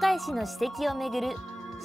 東海市の史跡をめぐる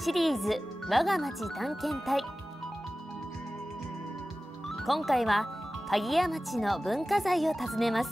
シリーズ我が町探検隊今回は鍵屋町の文化財を訪ねます。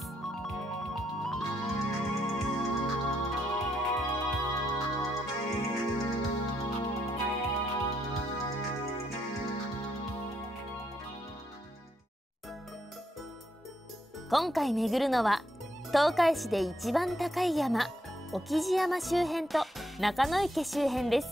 今回巡るのは東海市で一番高い山。沖地山周辺と中野池周辺です。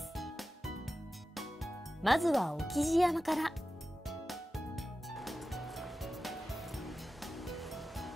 まずは沖地山から。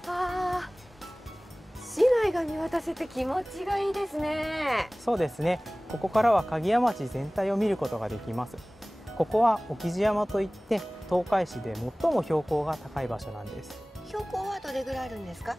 あー市内が見渡せて気持ちがいいですね。そうですね。ここからは鍵屋町全体を見ることができます。ここは沖地山といって東海市で最も標高が高い場所なんです。標高はどれぐらいあるんですか？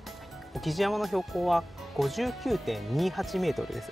沖地山の標高は59.28メートルです。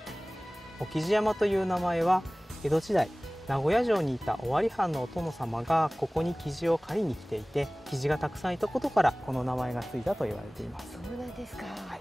沖地山という名前は江戸時代名古屋城にいた尾張藩のお殿様がここに生地を借りに来ていて生地がたくさんいたことからこの名前がついたと言われています。そうなんですか、はい、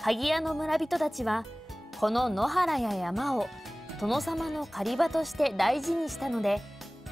萩屋の村人たちはこの野原や山を殿様の狩り場として大事にしたので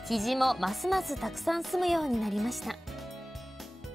生地もますますたくさん住むようになりました。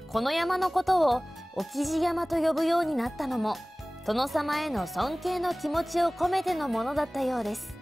この山のことを沖地山と呼ぶようになったのも殿様への尊敬の気持ちを込めてのものだったようです。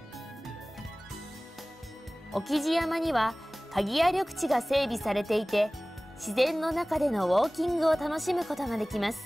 沖地山には鍵屋緑地が整備されていて自然の中でのウォーキングを楽しむことができます。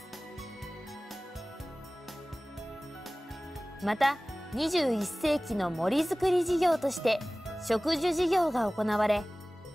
また21世紀の森づくり事業として植樹事業が行われ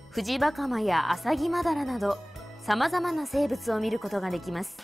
フジバカマやアサギマダラなどさまざまな生物を見ることができます。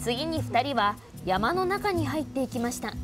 次に2人は山の中に入っていきました。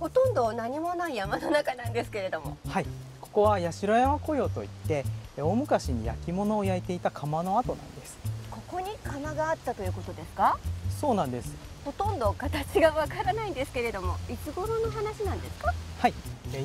ほとんど何もない山の中なんですけれども。はいここは八代山古窯といって大昔に焼き物を焼いていた窯の跡なんです。ここに窯があったということですか？そうなんです。ほとんど形がわからないんですけれどもいつ頃の話なんですか？はい。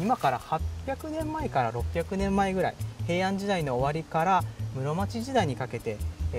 今から800年前から600年前ぐらい平安時代の終わりから室町時代にかけて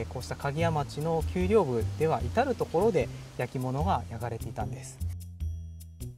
こうした鍵屋町の丘陵部では至る所で焼き物が焼かれていたんです。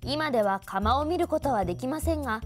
今では窯を見ることはできませんが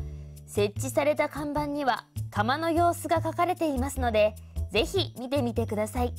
設置された看板には窯の様子が書かれていますのでぜひ見てみてください。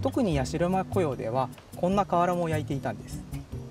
特に八代山古窯ではこんな瓦も焼いていたんです。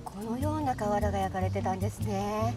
このような瓦が焼かれてたんですね。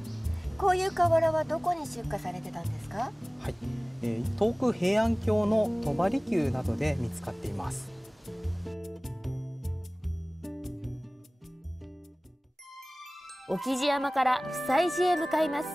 こういう瓦はどこに出荷されてたんですか？はい、えー、遠く平安京の鳥羽宮などで見つかっています沖地山から夫妻寺へ向かいます。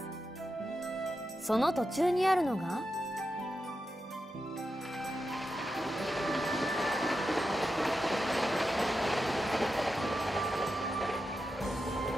その途中にあるのが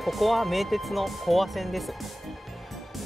ここは名鉄の高和線です。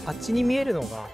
あっちに見えるのが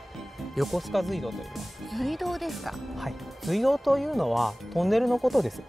横須賀隧道と言います隧道ですか？はい。隧道というのはトンネルのことです。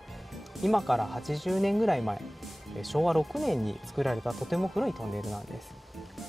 今から80年ぐらい前昭和6年に作られたとても古いトンネルなんです。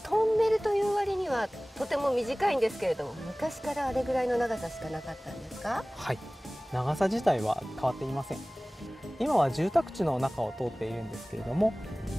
トンネルという割にはとても短いんですけれども昔からあれぐらいの長さしかなかったんですか？はい。長さ自体は変わっていません。今は住宅地の中を通っているんですけれども、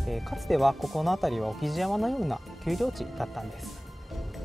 えー、かつてはここの辺りは沖地山のような丘陵地だったんです。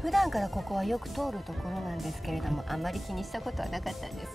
普段からここはよく通るところなんですけれどもあまり気にしたことはなかったんです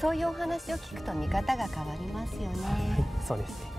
そういうお話を聞くと見方が変わりますよね、はい、そうですね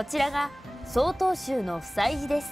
こちらが曹洞宗の夫妻寺です。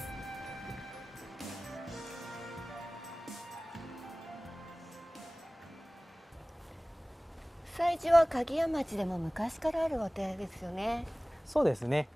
夫妻寺は鍵屋町でも昔からあるお寺ですよね。そうですね。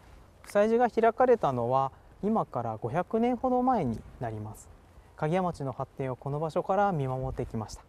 夫妻寺が開かれたのは今から500年ほど前になります。鍵屋町の発展をこの場所から見守ってきました。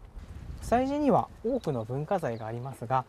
夫妻寺には多くの文化財がありますが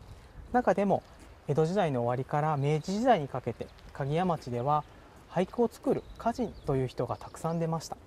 中でも江戸時代の終わりから明治時代にかけて鍵屋町では俳句を作る歌人という人がたくさん出ました。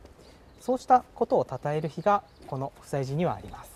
そうしたことを称える日がこの不祭寺にはあります。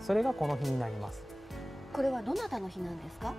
それがこの日になります。これはどなたの日なんですか？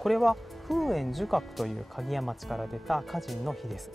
これは風園樹閣という鍵屋町から出た歌人の日です。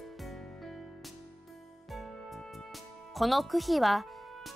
この区碑は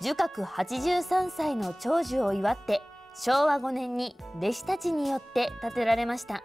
樹閣83歳の長寿を祝って昭和5年に弟子たちによって建てられました。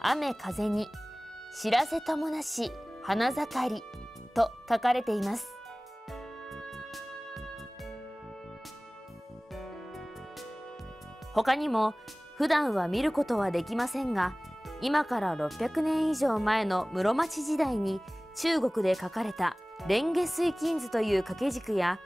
雨風に知らせともなし花盛りと書かれています。他にも普段は見ることはできませんが今から600年以上前の室町時代に中国で書かれた蓮華水金図という掛け軸や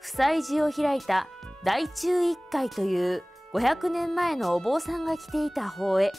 不祭寺を開いた大中一回という500年前のお坊さんが着ていた法会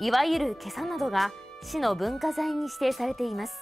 いわゆる袈裟などが市の文化財に指定されています。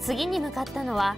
次に向かったのは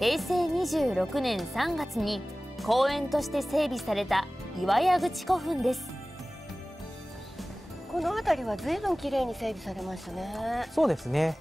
平成26年3月に公園として整備された岩屋口古墳です。この辺りは随分きれいに整備されましたね。そうですね。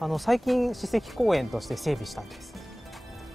あの最近史跡公園として整備したんです。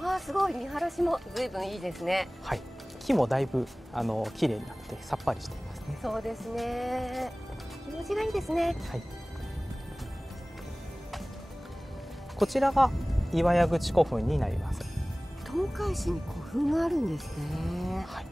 あーすごい。見晴らしも随分いいですね。はい。木もだいぶあの綺麗になってさっぱりしていますね。そうですね。気持ちがいいですね。はい。こちらが岩屋口古墳になります。東海市に古墳があるんですね。はい。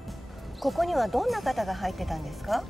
ここにはどんな方が入ってたんですか？はい、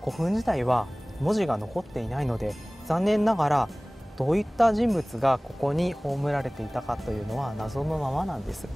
古墳自体は文字が残っていないので残念ながらどういった人物がここに葬られていたかというのは謎のままなんです。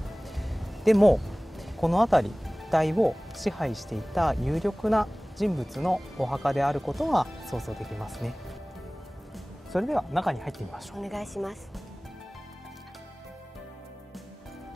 でもこの辺り一帯を支配していた有力な人物のお墓であることが想像できますね。それでは中に入ってみましょう。お願いします。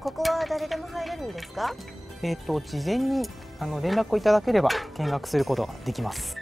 ここは誰でも入れるんですか？えっ、と事前にあの連絡をいただければ見学することができます。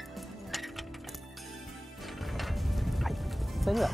はい。それでは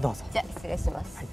どうぞ。じゃあ失礼します、はい。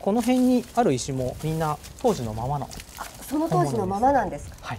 この辺にある石もみんな当時のままのあその当時のままなんですか？はい。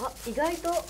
あ意外と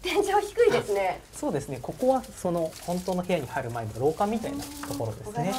天井低いですね。そうですね。ここはその本当の部屋に入る前の廊下みたいなところですね。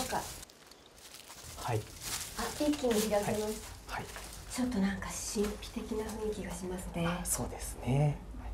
はい。あ一気に開けましはいた、ちょっとなんか神秘的な雰囲気がしますね。そうですね。はい。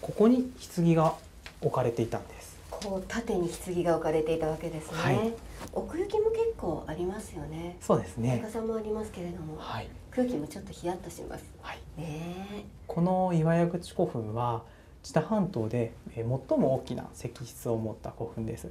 ここに棺が置かれていたんです。こう縦に棺が置かれていたわけですね、はい。奥行きも結構ありますよね。そうですね。高さもありますけれども。はい。空気もちょっとヒヤッとします。はい。ね。この岩屋口古墳は知多半島でえー最も大きな石室を持った古墳です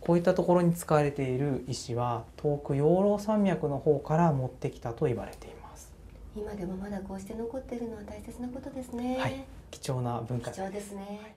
こういったところに使われている石は遠く養老山脈の方から持ってきたと言われています。え今でもまだこうして残っているのは大切なことですね、はい貴重な文化。財貴重ですね。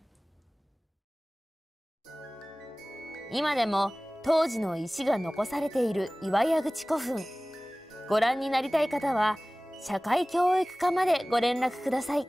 今でも当時の石が残されている岩屋口古墳。ご覧になりたい方は社会教育課までご連絡ください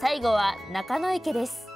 最後は中野池です。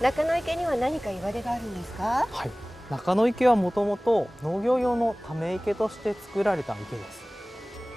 中野池には何か言われがあるんですか？はい、中野池はもともと農業用のため池として作られた池です。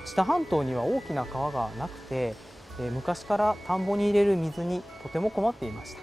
知多半島には大きな川がなくて、えー昔から田んぼに入れる水にとても困っていました。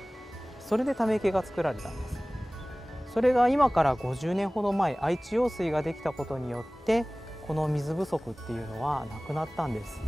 それでため池が作られたんです。それが今から50年ほど前愛知用水ができたことによってこの水不足っていうのはなくなったんです。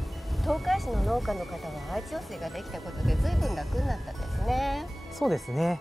東海市の農家の方は愛知用水ができたことで随分楽になったんですね。そうですね。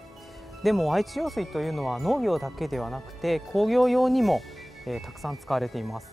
でも愛知用水というのは農業だけではなくて工業用にも、えーたくさん使われています。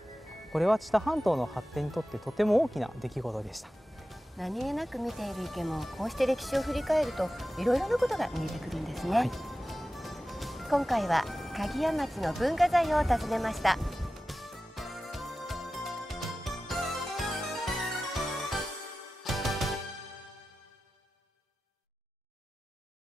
これは知多半島の発展にとってとても大きな出来事でした。何気なく見ている池もこうして歴史を振り返るといろいろなことが見えてくるんですね、はい。今回は鍵屋町の文化財を訪ねました